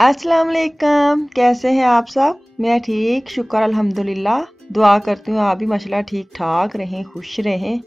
अस्सलाम वालेकुम कैसे हैं आप सब? मैं ठीक, शुक्र, अल्हम्दुलिल्लाह। दुआ करती हूँ, आप भी माशाल्लाह ठीक ठाक रहें, खुश रहें।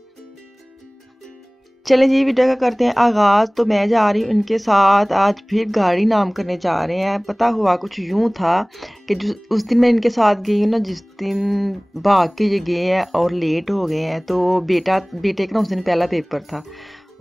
चले जी वीडियो का करते हैं आगाज़। तो मैं जा रही हूँ इनके साथ। आज फिर गाड़ी नाम करने जा रहे हैं। पता हुआ कुछ यूँ था कि जो उस दिन मैं इनके साथ गई हूँ ना, जिस दिन भाग के ये गए हैं और लेट हो गए हैं तो बेटा, बेटे का ना उस दिन पहला पेपर था।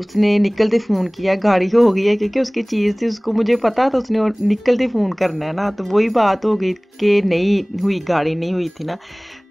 उसने निकलते फ़ोन किया, गाड़ी हो गई है, क्योंकि उसकी चीज़ थी, उसको मुझे पता था, उसने निकलते फ़ोन करना है ना तो वही बात हो गई कि नहीं हुई, गाड़ी नहीं हुई थी ना।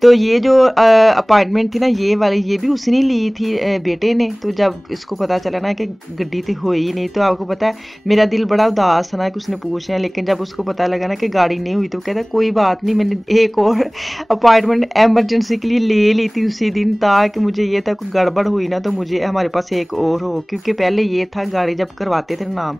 तो ये जो अपॉइंटमेंट थी ना, ये वाली, ये भी उसने ली थी बेटे ने। तो जब इसको पता चला ना कि गड्डी तो हो ही नहीं तो आपको पता है, मेरा दिल बड़ा उदास था ना कि उसने पूछना लेकिन जब उसको पता लगा ना कि गाड़ी नहीं हुई तो कहता, कोई बात नहीं, मैंने एक और अपॉइंटमेंट एमरजेंसी के लिए ले ली थी उसी दिन, ताकि मुझे ये था गड़बड़ हुई ना तो मुझे, हमारे पास एक और हो। क्योंकि पहले ये था, गाड़ी जब करवाते थे नाम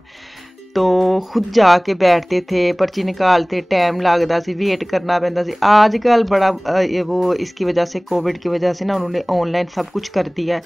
तो खुद जाके बैठते थे पर्ची निकालते टाइम लगता से वेट करना पैंता सी आजकल बड़ा वो इसकी वजह से कोविड की वजह से ना उन्होंने ऑनलाइन सब कुछ कर दिया है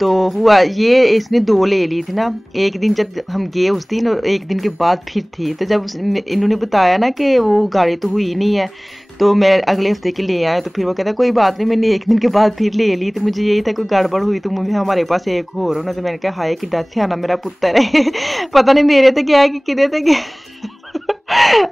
तो हुआ ये, इसने दो ले ली थी ना। एक दिन जब हम गए उस दिन और एक दिन के बाद फिर थी। तो जब इन्होंने बताया ना कि वो गाड़ी तो हुई नहीं है तो मैं अगले हफ़्ते के ले आया। तो फिर वो कहता, कोई बात नहीं, मैंने एक दिन के बाद फिर ले ली तो मुझे यही था कोई गड़बड़ हुई तो मुझे हमारे पास एक हो ना तो मैंने कहा, हाय कि डथ आना मेरा पुत्र है। पता नहीं, मेरे तो क्या है, कि किधे थे क्या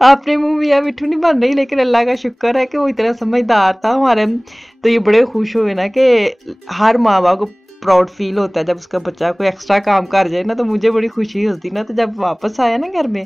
अपने मुँह में मिठू नहीं बन रही लेकिन अल्लाह का शुक्र है कि वो इतना समझदार था हमारे। तो ये बड़े खुश हुए ना कि हर माँ बाप को प्राउड फील होता है। जब उसका बच्चा कोई एक्स्ट्रा काम कर जाए ना तो मुझे बड़ी खुशी होती ना। तो जब वापस आया ना घर में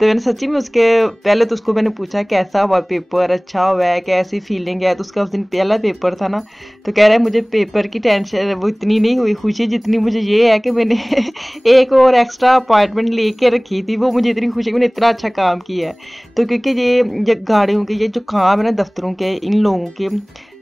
तो मैंने सच्ची में उसके, पहले तो उसको मैंने पूछा, कैसा हुआ पेपर अच्छा हुआ है? कैसी फीलिंग है? तो उसका उस दिन पहला पेपर था ना तो कह रहा है, मुझे पेपर की टेंशन वो इतनी नहीं हुई। खुशी जितनी मुझे ये है कि मैंने एक और एक्स्ट्रा अपॉइंटमेंट लेके रखी थी। वो मुझे इतनी खुशी, मैंने इतना अच्छा काम किया है। तो क्योंकि ये गाड़ियों के, ये जो काम है ना, दफ्तरों के, इन लोगों के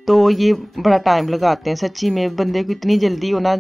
तो ये बड़ा टाइम लगाते हैं। सच्ची में बंदे को इतनी जल्दी होना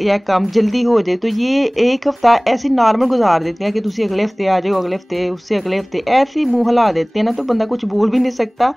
या काम जल्दी हो जाए तो ये एक हफ़्ता ऐसे नॉर्मल गुजार देते हैं कि तुम अगले हफ़्ते आ जाओ, अगले हफ़्ते, उससे अगले हफ़्ते, ऐसे मुँह हिला देते हैं ना तो बंदा कुछ बोल भी नहीं सकता।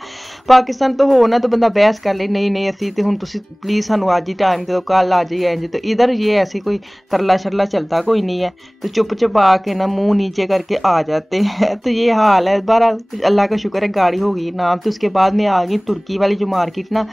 पाकिस्तान तो हो ना तो बंदा बहस कर ले, नहीं नहीं असी तो हूँ तुम प्लीज़ सानू अज ही टाइम दो, कल आ जाइए इंज तो। इधर ये ऐसी कोई तरला शरला चलता कोई नहीं है तो चुप चुपा के ना मुँह नीचे करके आ जाते हैं। तो ये हाल है बारह अल्लाह का शुक्र है, गाड़ी होगी नाम तो उसके बाद मैं आ गई, तुर्की वाली जो मार्केट ना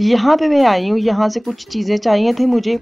यहाँ पे मैं आई हूँ, यहाँ से कुछ चीज़ें चाहिए थी मुझे।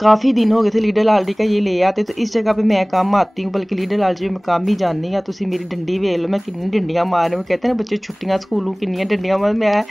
काफ़ी दिन हो गए थे लीडर लाल जी का ये ले आते तो इस जगह पे मैं काम आती हूँ, बल्कि लीडर लाल जी मैं काम ही जानी हाँ तुम मेरी डंडी वेल लो, मैं किन्नी डंडियाँ मार रही कहते हैं ना बच्चे, छुट्टियाँ स्कूलों किन्नियाँ डंडियाँ मार, मैं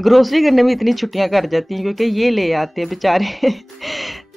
ग्रोसरी करने में इतनी छुट्टियाँ कर जाती हूँ, क्योंकि ये ले आते हैं बेचारे।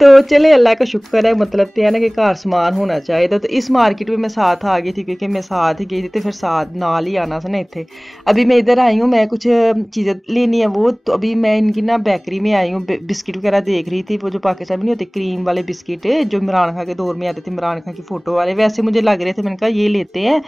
तो चले, अल्लाह का शुक्र है मतलब तो है ना कि घर समान होना चाहिए। था तो इस मार्केट में मैं साथ आ गई थी, क्योंकि मैं साथ ही गई थी तो फिर साथ नाल ही आना था ना इतने अभी मैं इधर आई हूँ, मैं कुछ चीज़ें लेनी है, वो तो अभी मैं इनकी ना बेकरी में आई हूँ बिस्किट वगैरह देख रही थी, वो जो पाकिस्तान में नहीं होते क्रीम वाले बिस्किट, जो इमरान खां के, दौर में आते थे, इमरान खां की फ़ोटो वाले, वैसे मुझे लग रहे थे, मैंने कहा ये लेते हैं।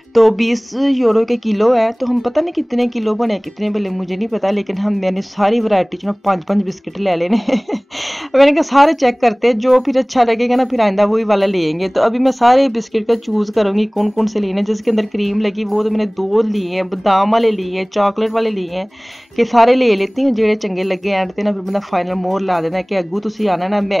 तो 20 यूरो के किलो है तो हम पता नहीं कितने किलो बने, कितने बने मुझे नहीं पता, लेकिन हम, मैंने सारी वैरायटी जो ना पाँच पाँच बिस्किट ले लेने। मैंने कहा सारे चेक करते हैं, जो फिर अच्छा लगेगा ना, फिर आइंदा वही वाला लेंगे। तो अभी मैं सारे बिस्किट का चूज़ करूँगी कौन कौन से लेने, जिसके अंदर क्रीम लगी, वो तो मैंने दो लिए हैं, बादाम वाले लिए हैं चॉकलेट वाले लिए हैं, कि सारे ले लेती हूँ, जेड़े चंगे लगे एंड ना फिर बंदा फाइनल मोर ला देना, कि अगू तुम आना ना, मैं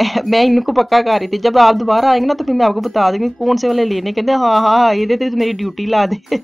मैं इनको पक्का कर रही थी जब आप दोबारा आएँगे ना तो फिर मैं आपको बता दूँगी, कौन से वाले लेने कहते हाँ हाँ ये तो मेरी ड्यूटी ला दे।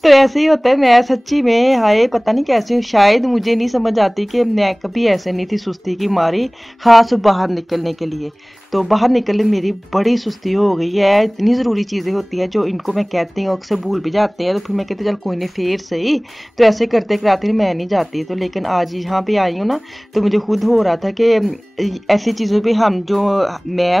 तो ऐसे ही होता है, मैं सच्ची में हाय, पता नहीं कैसे, शायद मुझे नहीं समझ आती कि मैं कभी ऐसे नहीं थी सुस्ती की मारी, खास बाहर निकलने के लिए। तो बाहर निकलने मेरी बड़ी सुस्ती हो गई है। इतनी ज़रूरी चीज़ें होती हैं जो इनको मैं कहती हूँ, अक्सर भूल भी जाते हैं। तो फिर मैं कहती चल कोई नहीं, फेर सही। तो ऐसे करते कराते मैं नहीं जाती। तो लेकिन आज यहाँ पर आई हूँ ना तो मुझे खुद हो रहा था कि ऐसी चीज़ों पर हम जो, मैं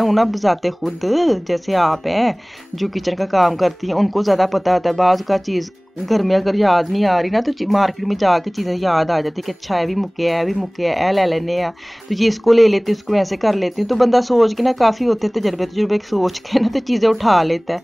हूँ ना बजाते खुद, जैसे आप हैं, जो किचन का काम करती हैं, उनको ज़्यादा पता होता है। बाज़ का चीज़ घर में अगर याद नहीं आ रही ना तो मार्केट में जाके चीज़ें याद आ जाती कि अच्छा है भी मुके है भी मुके है, ऐ ले लेने हैं। तो ये इसको ले लेते उसको ऐसे कर लेते हैं। तो बंदा सोच के ना, काफ़ी होते तजर्बे तजुर्बे सोच के ना तो चीज़ें उठा लेता है।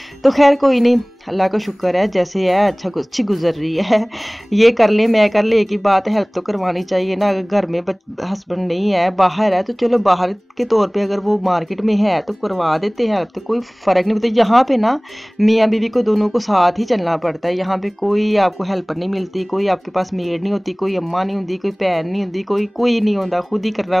तो खैर, कोई नहीं अल्लाह का शुक्र है, जैसे है अच्छा अच्छी गुजर रही है। ये कर ले, मैं कर ले ही बात हेल्प तो करवानी चाहिए ना, अगर घर में हस्बैंड नहीं है, बाहर है तो चलो बाहर के तौर पे अगर वो मार्केट में है तो करवा देते हैं हेल्प तो कोई फ़र्क नहीं पड़ता। यहाँ पे ना, मियाँ बीवी को दोनों को साथ ही चलना पड़ता है। यहाँ पे कोई आपको हेल्पर नहीं मिलती, कोई आपके पास मेड नहीं होती, कोई अम्मा नहीं होती कोई भैन नहीं होती कोई कोई नहीं होता खुद ही करना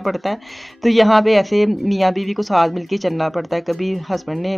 पड़ता है। तो यहाँ पे ऐसे मियाँ बीवी को साथ मिल चलना पड़ता है। कभी हस्बैंड ने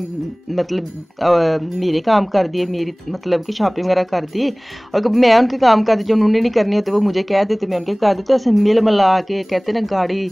मतलब मेरे काम कर दिए मेरी मतलब कि शॉपिंग वगैरह कर दी और मैं उनके काम कर दी जो उन्होंने नहीं करनी होते, वो मुझे कह देते, मैं उनके कर देते ऐसे मिल मिला के कहते ना, गाड़ी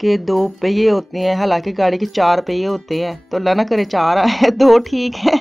के दो पहिए होते हैं, हालाँकि गाड़ी के चार पहिए होते हैं तो अल्लाह ना करे चार आए, दो ठीक है।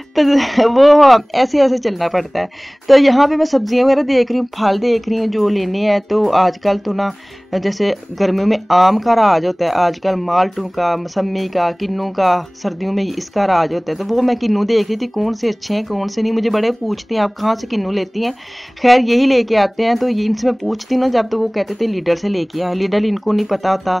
तो वो ऐसे ऐसे चलना पड़ता है। तो यहाँ पे मैं सब्ज़ियाँ वगैरह देख रही हूँ, फल देख रही हूँ जो लेने हैं। तो आजकल तो ना, जैसे गर्मियों में आम का राज होता है, आजकल माल्टू का मौसमी का, किन्नू का, सर्दियों में इसका राज होता है। तो वो मैं किन्नू देख रही थी, कौन से अच्छे हैं, कौन से नहीं, मुझे बड़े पूछते हैं, आप कहाँ से किन्नू लेती हैं? खैर, यही लेके आते हैं तो इनसे मैं पूछती ना, जब तो वो कहते थे लीडर से लेके आए। लीडर, इनको नहीं पता होता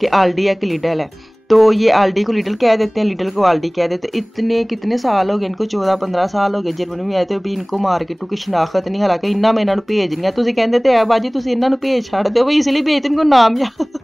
कि आल्डी है कि लीडर है। तो ये आल्डी को लिडल कह देते हैं लिडल को आल्डी कह देते हैं इतने कितने साल हो गए इनको चौदह पंद्रह साल हो गए जर्मनी में आए तो भी इनको मार्केटों की शनाखत नहीं हालांकि इन्ना मैं इन्होंने भेज नहीं ਤੁਸੀਂ ਕਹਿੰਦੇ ਤੇ ਆ ਬਾਜੀ ਤੁਸੀਂ ਇਹਨਾਂ ਨੂੰ ਭੇਜ ਛੱਡ ਦਿਓ ਬਈ ਇਸ ਲਈ ਭੇਜ इनको नाम याद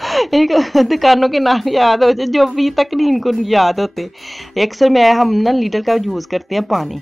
एक दुकानों के नाम याद हो जाए जो अभी तक नहीं इनको याद होते अक्सर मैं हम ना लीटर का यूज़ करते हैं पानी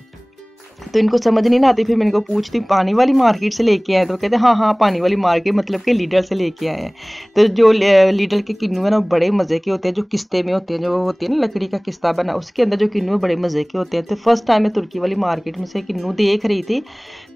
तो इनको समझ नहीं ना आती, फिर मैं इनको पूछती, पानी वाली मार्केट से लेके आए? तो कहते हैं हाँ पानी वाली मार्केट मतलब कि लीडर से लेके आए हैं। तो जो लीडर के किन्नू है ना बड़े मज़े के होते हैं, जो किस्ते में होते हैं, जो होती है ना, लकड़ी का किस्ता बना, उसके अंदर जो किन्नू बड़े मज़े के होते हैं। तो फ़र्स्ट टाइम मैं तुर्की वाली मार्केट में से किन्नू देख रही थी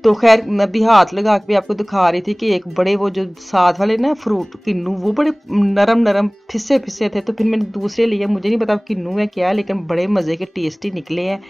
तो खैर, मैं भी हाथ लगा के भी आपको दिखा रही थी कि एक बड़े वो जो साथ वाले ना फ्रूट किन्नू, वो बड़े नरम नरम फिसे फिसे थे तो फिर मैंने दूसरे लिए, मुझे नहीं पता किन्नू है क्या, लेकिन बड़े मज़े के टेस्टी निकले हैं।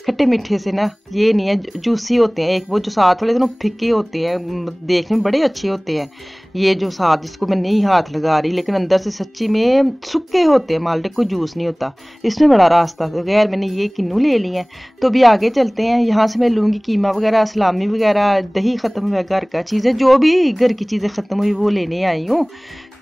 खट्टे मीठे से ना, ये नहीं है जूसी होते हैं, एक वो जो साथ वाले, दोनों फिक्के होते हैं देखने में बड़े अच्छे होते हैं। ये जो साथ जिसको मैं नहीं हाथ लगा रही, लेकिन अंदर से सच्ची में सूखे होते हैं माल्टे को जूस नहीं होता। इसमें बड़ा रास्ता तो गैर मैंने ये किन्नू ले लिए हैं। तो अभी आगे चलते हैं, यहाँ से मैं लूँगी कीमा वगैरह, सलामी वगैरह, दही ख़त्म हुआ घर का चीज़ें, जो भी घर की चीज़ें ख़त्म हुई वो लेने आई हूँ।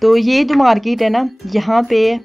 तो ये जो मार्केट है ना, यहाँ पे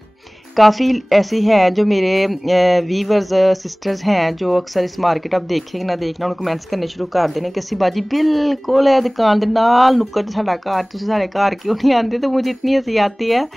काफ़ी ऐसी हैं जो मेरे वीवर्स सिस्टर्स हैं जो अक्सर इस मार्केट आप देखेंगे ना देखना उन्होंने कमेंट्स करने शुरू कर देने कि असी बाजी बिल्कुल है, दुकान के नाल नुक्कड़ साढ़ा घर तुम साढ़े घर क्यों नहीं आते तो मुझे इतनी हसी आती है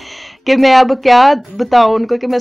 कि मैं अब क्या बताऊँ उनको कि मैं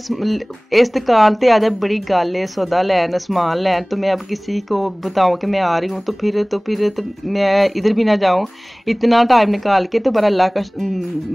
इस दुकान पर आ जाए बड़ी गल है, सौदा लैन, समान लैन तो मैं अब किसी को बताऊँ कि मैं आ रही हूँ तो फिर तो फिर तो मैं इधर भी ना जाऊँ। इतना टाइम निकाल के तो बड़ा अल्लाह का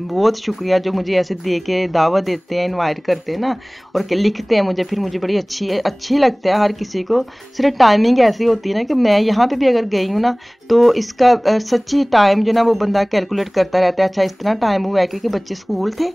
बहुत शुक्रिया जो मुझे ऐसे दे के दावत देते हैं इन्वाइट कर करते हैं ना, और लिखते हैं मुझे, फिर मुझे बड़ी अच्छी अच्छी लगता है हर किसी को। सिर्फ़ टाइमिंग ऐसी होती है ना कि मैं यहाँ पे भी अगर गई हूँ ना तो इसका सच्ची टाइम जो ना, वो बंदा कैलकुलेट करता रहता है अच्छा इस तरह टाइम हुआ है, क्योंकि बच्चे स्कूल थे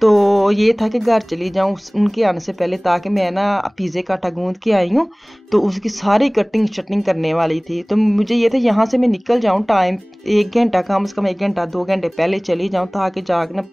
तो ये था कि घर चली जाऊँ उनके आने से पहले ताकि मैं ना पिज़्ज़े का आटा गूंद के आई हूँ तो उसकी सारी कटिंग शटिंग करने वाली थी तो मुझे ये था यहाँ से मैं निकल जाऊँ टाइम एक घंटा कम से कम एक घंटा दो घंटे पहले चली जाऊँ ताकि जाके ना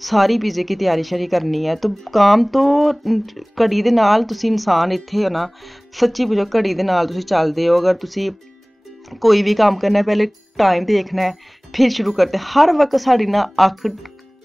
सारी पिज़्ज़े की तैयारी शरी करनी है तो काम तो घड़ी ਦੇ ਨਾਲ ਤੁਸੀਂ ਇਨਸਾਨ ਇੱਥੇ ਹੋ ਨਾ ਸੱਚੀ ਪੁੱਛੋ ਘੜੀ ਦੇ ਨਾਲ ਤੁਸੀਂ ਚੱਲਦੇ ਹੋ ਅਗਰ ਤੁਸੀਂ ਕੋਈ ਵੀ ਕੰਮ ਕਰਨਾ ਪਹਿਲੇ ਟਾਈਮ ਦੇਖਣਾ ਹੈ ਫਿਰ ਸ਼ੁਰੂ ਕਰਦੇ ਹਰ ਵਕਤ ਸਾਡੀ ਨਾ ਅੱਖ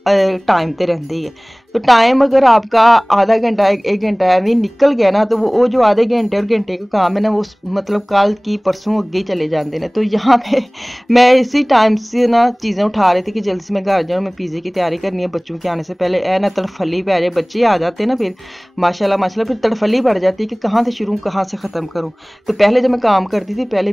टाइम पे रहती है तो टाइम अगर आपका आधा घंटा एक, घंटा है निकल गया ना तो वो वो जो आधे घंटे और घंटे का काम है ना वो मतलब कल की परसों अगे ही चले जाते हैं। तो यहाँ पे मैं इसी टाइम से ना चीज़ें उठा रही थी कि जल्दी से मैं घर जाऊँ मैं पिज़्ज़े की तैयारी करनी है बच्चों के आने से पहले। ए ना तड़फली पै जाए बच्चे आ जाते हैं ना फिर माशाल्लाह माशाल्लाह फिर तड़फली पड़ जाती है कि कहाँ से शुरू कहाँ से ख़त्म करूँ। तो पहले जब मैं काम करती थी पहले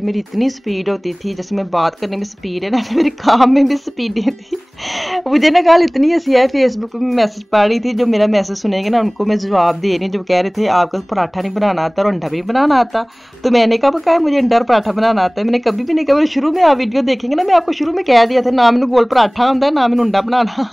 मेरी इतनी स्पीड होती थी जैसे मैं बात करने में स्पीड है ना तो मेरे काम में भी स्पीड थी। मुझे ना कल इतनी हँसी है फेसबुक पे मैसेज पा रही थी, जो मेरा मैसेज सुनेंगे ना, उनको मैं जवाब दे रही हूँ। जो कह रहे थे, आपको पराठा नहीं बनाना आता और अंडा भी नहीं बनाना आता तो मैंने कहा मुझे अंडा और पराठा बनाना आता है। मैंने कभी भी नहीं कहा शुरू में आप वीडियो देखेंगे ना, मैं आपको शुरू में कह दिया था, ना मैंने गोल पराठा आंदा है ना मैंने अंडा बनाना।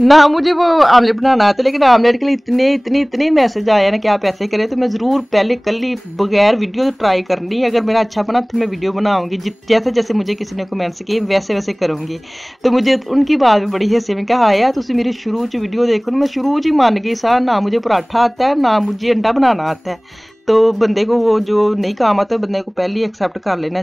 ना मुझे वो आमलेट बनाना आता लेकिन आमलेट के लिए इतने इतने इतने मैसेज आए ना कि आप ऐसे करें तो मैं ज़रूर पहले कल ही बगैर वीडियो ट्राई करनी अगर मेरा अच्छा बना तो मैं वीडियो बनाऊँगी जैसे जैसे मुझे किसी ने कमेंट्स किए, वैसे वैसे करूँगी। तो मुझे उनकी बात भी बड़ी हँसी में कहा, आया तुम मेरी शुरू च वीडियो देखो मैं शुरू च ही मान गई सा, ना मुझे पराठा आता है, ना मुझे अंडा बनाना आता है। तो बंदे को वो जो नहीं काम आता, बंदे को पहले ही एक्सेप्ट कर लेना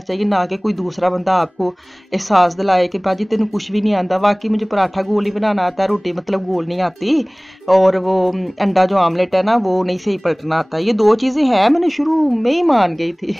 चाहिए, ना कि कोई दूसरा बंदा आपको एहसास दिलाए कि भाजी तेन कुछ भी नहीं आता बाकी मुझे पराठा गोल ही बनाना आता, रोटी मतलब गोल नहीं आती। और वो अंडा जो आमलेट है ना, वो नहीं सही पलटना आता। ये दो चीज़ें हैं, मैंने शुरू में ही मान गई थी।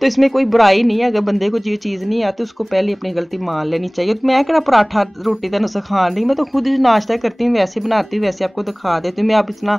तो इसमें कोई बुराई नहीं है, अगर बंदे को जो चीज़ नहीं आती उसको पहले अपनी गलती मान लेनी चाहिए। तो मैं कड़ा पराठा रोटी तेन सिखा रही मैं तो खुद नाश्ता करती हूँ, वैसे बनाती हूँ, वैसे आपको दिखा देती हूँ। मैं आप इतना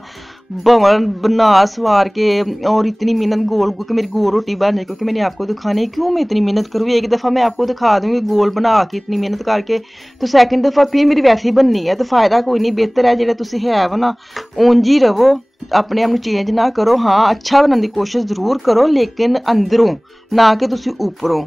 भवन बना, सवार के, और इतनी मेहनत गोल कि मेरी गोल रोटी बन जाए, क्योंकि मैंने आपको दिखाने क्यों मैं इतनी मेहनत करूँ? एक दफ़ा मैं आपको दिखा दूँगी गोल बना के, इतनी मेहनत करके तो सैकेंड दफ़ा फिर मेरी वैसी बननी है तो फ़ायदा कोई नहीं, बेहतर है जो है ना ਉਂਝ ही रवो। अपने आप चेंज ना करो हाँ अच्छा बनाने की कोशिश जरूर करो लेकिन अंदरों ना कि तुम उपरों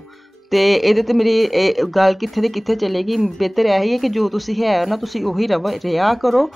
ਤੇ ਇਹਦੇ ਤੇ ਮੇਰੀ ਗੱਲ ਕਿੱਥੇ ਤੇ ਕਿੱਥੇ ਚਲੇਗੀ ਬਿਹਤਰ ਇਹ ਹੀ ਹੈ ਕਿ ਜੋ ਤੁਸੀਂ ਹੈ ਨਾ ਤੁਸੀਂ ਉਹੀ ਰਵ ਰਿਹਾ ਕਰੋ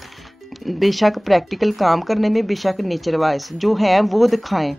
बेशक प्रैक्टिकल काम करने में बेशक नेचर वाइज जो है वो दिखाएं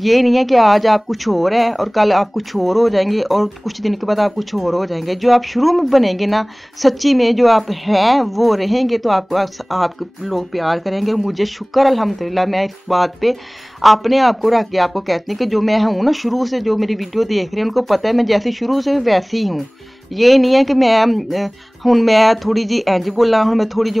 ये नहीं है कि आज आप कुछ और है और कल आप कुछ और हो जाएँगे और कुछ दिन के बाद आप कुछ और हो जाएँगे। जो आप शुरू में बनेंगे ना, सच्ची में जो आप हैं, वो रहेंगे तो आपको आप आप लोग प्यार करेंगे। और मुझे शुक्र, अल्हम्दुलिल्लाह, मैं इस बात पे अपने आप को रख के आपको कहती हूँ कि जो मैं हूँ ना, शुरू से जो मेरी वीडियो देख रहे हैं, उनको पता है मैं जैसे शुरू से वैसी ही हूँ। ये नहीं है कि मैं हूँ मैं थोड़ी जी इंज बोला हूँ मैं थोड़ी जी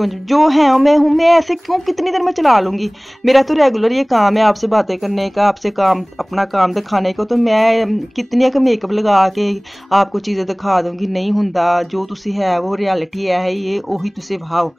उंज जो है मैं हूँ मैं ऐसे क्यों कितनी देर में चला लूँगी? मेरा तो रेगुलर ये काम है आपसे बातें करने का, आपसे काम, अपना काम दिखाने का तो मैं कितनी का मेकअप लगा के आपको चीज़ें दिखा दूँगी? नहीं हों जो तुम है वो रियलिटी है, ये उ भाओ।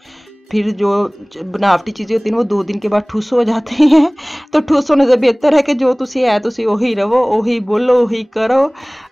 फिर जो बनावटी चीज़ें होती हैं वो दो दिन के बाद ठुस हो जाते हैं तो ठुस होने से बेहतर है कि जो तुम है तुम ਉਹੀ रवो ਉਹੀ बोलो ਉਹੀ करो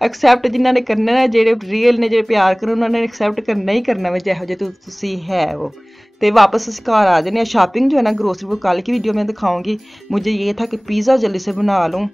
एक्सैप्ट जिन्होंने ने करना है जेह्ड़े रियल ने जेह्ड़े प्यार करो उन्होंने एक्सैप्ट करना ही करना है जहो जे तुम है वो तो वापस अस घर आ जाने शॉपिंग जो है ना ग्रोसरी वो कल की वीडियो में दिखाऊंगी मुझे ये था कि पिज़्ज़ा जल्दी से बना लूँ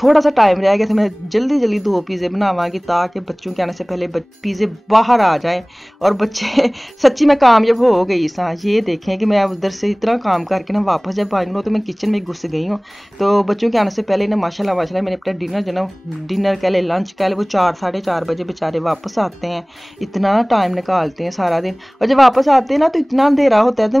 थोड़ा सा टाइम रह गया था, मैं जल्दी जल्दी दो पिज़्ज़े बनावागी ताकि बच्चों के आने से पहले पिज़्ज़े बाहर आ जाएँ। और बच्चे, सच्ची मैं कामयाब हो गई सा ये देखें कि मैं उधर से इतना काम करके ना वापस जब आई हूँ तो मैं किचन में घुस गई हूँ। तो बच्चों के आने से पहले ना, माशाल्लाह माशाल्लाह, मैंने अपना डिनर जो डिनर कह ले लंच कह ले, वो चार, साढ़े चार बजे बेचारे वापस आते हैं। इतना टाइम निकालते हैं सारा दिन। और जब वापस आते हैं ना तो इतना अंधेरा होता है तो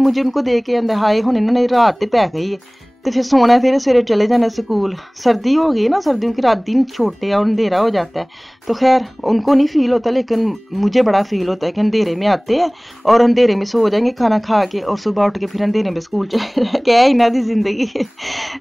मुझे उनको देख के अंदर, हाय हूँ इन्होंने रात पै गई है। तो फिर सोना फिर सवेरे चले जाना स्कूल सर्दी हो गई ना सर्दियों की रात दिन छोटे और अंधेरा हो जाता है तो खैर उनको नहीं फील होता लेकिन मुझे बड़ा फील होता है कि अंधेरे में आते हैं और अंधेरे में सो जाएँगे खाना खा के और सुबह उठ के फिर अंधेरे में स्कूल चले क्या है इन्हों की ज़िंदगी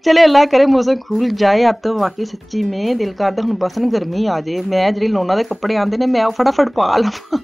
चले अल्लाह करे मौसम खुल जाए अब तो वाकई सच्ची में दिल करता हूँ बसन गर्मी आ जाए मैं जी लोना के कपड़े आते हैं मैं फटाफट पा लवा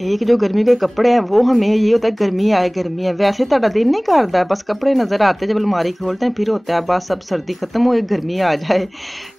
एक जो गर्मी के कपड़े हैं वो हमें ये होता है गर्मी आए गर्मी है वैसे तो दिन नहीं करता बस कपड़े नज़र आते जब अलमारी खोलते हैं फिर होता है बस अब सर्दी खत्म हो गर्मी आ जाए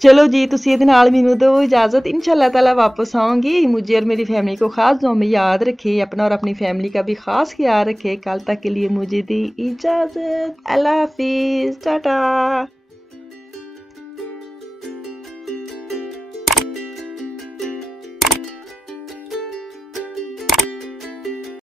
चलो जी ये मैनू दो इजाज़त इन तला वापस आऊँगी मुझे और मेरी फैमिली को खास दुआ में याद रखे अपना और अपनी फैमिली का भी खास ख्याल रखे कल तक के लिए मुझे दी इजाज़त अल्लाह हाफिज़ टाटा